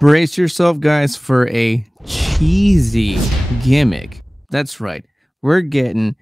Brace yourself, guys, for a cheesy gimmick. That's right. We're getting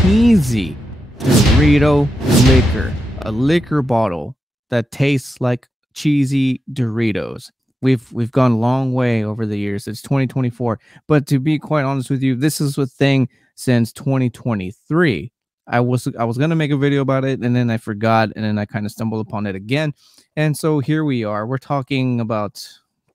cheesy Dorito liquor, a liquor bottle that tastes like cheesy Doritos. We've we've gone a long way over the years. It's 2024, but to be quite honest with you, this is a thing since 2023. I was I was gonna make a video about it and then I forgot and then I kind of stumbled upon it again. And so here we are. We're talking about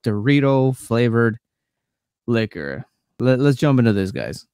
Dorito flavored liquor. Let, let's jump into this, guys.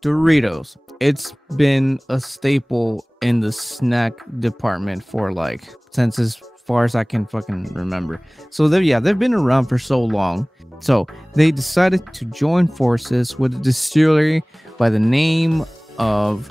Doritos. It's been a staple in the snack department for like since as far as I can fucking remember. So they yeah, they've been around for so long. So they decided to join forces with a distillery by the name of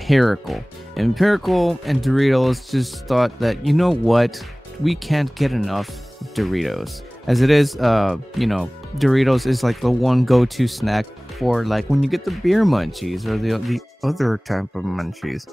Empirical. Empirical and Doritos just thought that you know what, we can't get enough Doritos. As it is, uh, you know, Doritos is like the one go-to snack for like when you get the beer munchies or the the other type of munchies.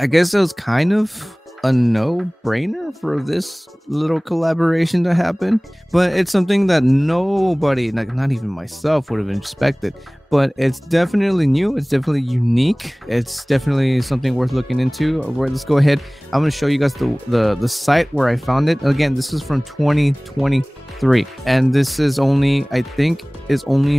I guess it was kind of a no-brainer for this little collaboration to happen, but it's something that nobody, like not even myself, would have expected. But it's definitely new. It's definitely unique. It's definitely something worth looking into. Let's go ahead. I'm to show you guys the, the the site where I found it. Again, this is from 2023, and this is only, I think, is only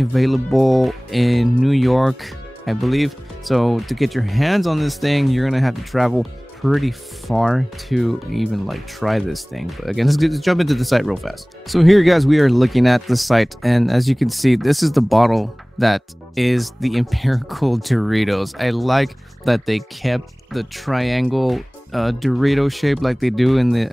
available in New York, I believe. So to get your hands on this thing, you're gonna have to travel pretty far to even like try this thing. But again, let's, let's jump into the site real fast. So here, guys, we are looking at the site, and as you can see, this is the bottle that is the empirical Doritos. I like that they kept the triangle uh, Dorito shape like they do in the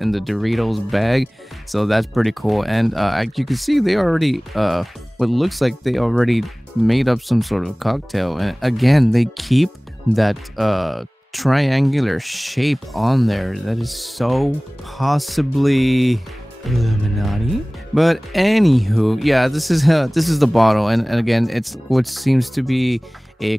in the Doritos bag. So that's pretty cool. And uh, you can see they already uh, what looks like they already made up some sort of cocktail. And again, they keep that uh triangular shape on there that is so possibly Illuminati. But anywho, yeah, this is uh, this is the bottle, and, and again, it's what seems to be a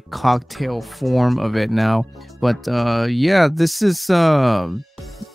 cocktail form of it now. But uh, yeah, this is um,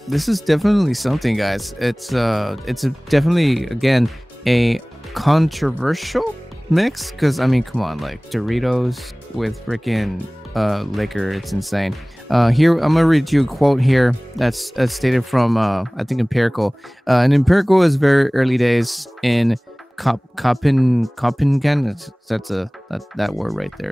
this is definitely something, guys. It's uh, it's definitely again a controversial mix because I mean, come on, like Doritos with freaking uh liquor, it's insane. Uh, here I'm gonna read you a quote here that's that's stated from uh, I think Empirical. Uh, and Empirical is very early days in Cop Copen Copenhagen. That's, that's a that, that word right there.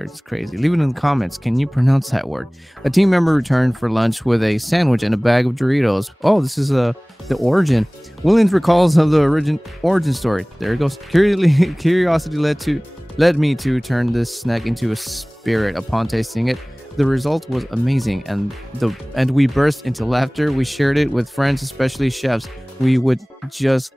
It's crazy. Leave it in the comments. Can you pronounce that word? A team member returned for lunch with a sandwich and a bag of Doritos. Oh, this is uh, the origin. Williams recalls of the origin origin story. There it goes. Curiosity led to led me to turn this snack into a spirit. Upon tasting it, the result was amazing and the and we burst into laughter. We shared it with friends especially chefs. We would just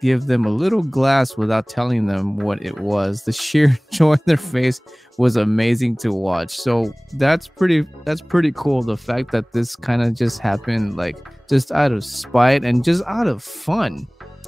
give them a little glass without telling them what it was. The sheer joy in their face was amazing to watch. So that's pretty that's pretty cool the fact that this kind of just happened like just out of spite and just out of fun.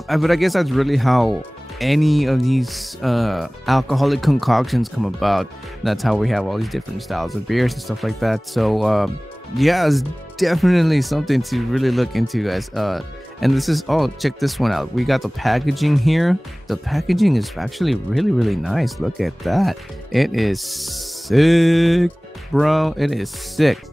I, but i guess that's really how any of these uh, alcoholic concoctions come about. That's how we have all these different styles of beers and stuff like that. So um, yeah, it's definitely something to really look into, guys. Uh, and this is oh, check this one out. We got the packaging here. The packaging is actually really really nice. Look at that. It is sick, bro. It is sick.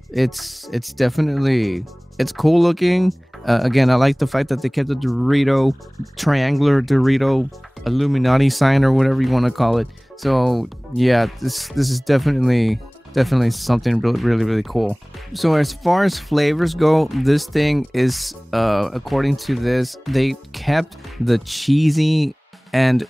It's it's definitely it's cool looking. Uh, again, I like the fact that they kept the Dorito triangular Dorito Illuminati sign or whatever you want to call it. So yeah, this this is definitely definitely something really really really cool. So as far as flavors go, this thing is uh according to this, they kept the cheesy and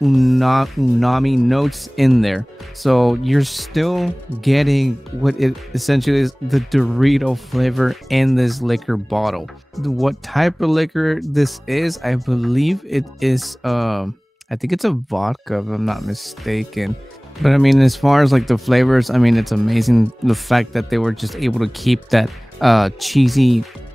umami notes in there. So you're still getting what it essentially is the Dorito flavor in this liquor bottle. What type of liquor this is, I believe it is um I think it's a vodka, if I'm not mistaken. But I mean, as far as like the flavors, I mean, it's amazing the fact that they were just able to keep that uh, cheesy,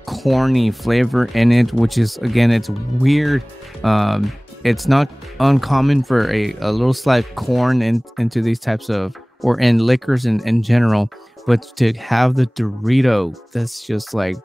corny flavor in it, which is again, it's weird. Um, it's not uncommon for a, a little slight corn in, into these types of or in liquors in, in general, but to have the Dorito, that's just like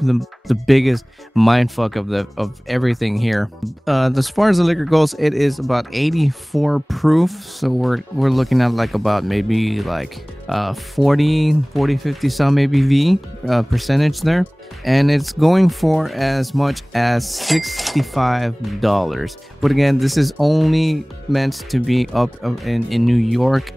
the, the biggest mind fuck of the of everything here. Uh, as far as the liquor goes, it is about 84 proof. So we're we're looking at like about maybe like uh 40 40 50 some ABV uh, percentage there. And it's going for as much as $65 but again this is only meant to be up in, in new york.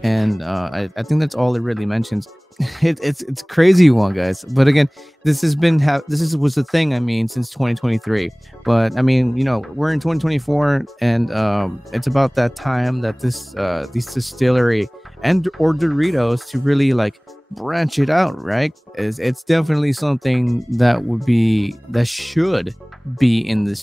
And uh, I, I think that's all it really mentions. It, it's it's crazy one guys. But again this has been ha- this is was the thing i mean since 2023 but i mean you know we're in 2024 and um it's about that time that this uh this distillery and or doritos to really like branch it out right? It's, it's definitely something that would be that should be in this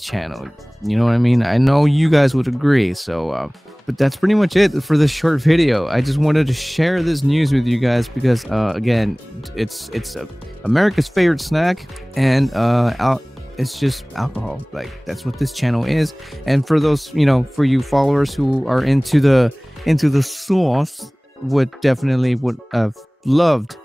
channel. You know what i mean? I know you guys would agree so uh, but that's pretty much it for this short video. I just wanted to share this news with you guys because uh, again it's it's uh, america's favorite snack and uh out it's just alcohol. Like that's what this channel is. And for those you know for you followers who are into the into the sauce would definitely would have loved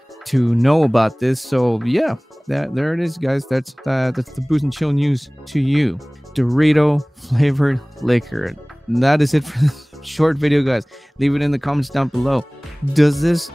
to know about this. So yeah, that there it is, guys. That's uh, that's the booze and chill news to you. Dorito flavored liquor. And that is it for this short video, guys. Leave it in the comments down below. Does this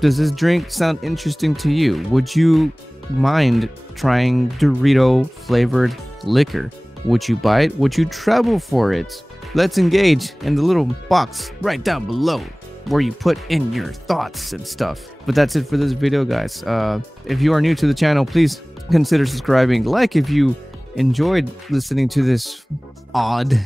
does this drink sound interesting to you? Would you mind trying Dorito flavored liquor? Would you buy it? Would you travel for it? Let's engage in the little box right down below where you put in your thoughts and stuff. But that's it for this video, guys. Uh, if you are new to the channel, please consider subscribing. Like if you enjoyed listening to this odd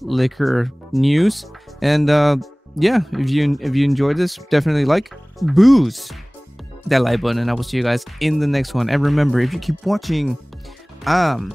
liquor news. And uh, yeah, if you if you enjoyed this, definitely like booze that like button, and I will see you guys in the next one. And remember, if you keep watching, um,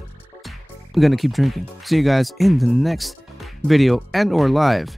I'm gonna keep drinking. See you guys in the next video and or live.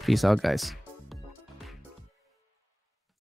Peace out, guys.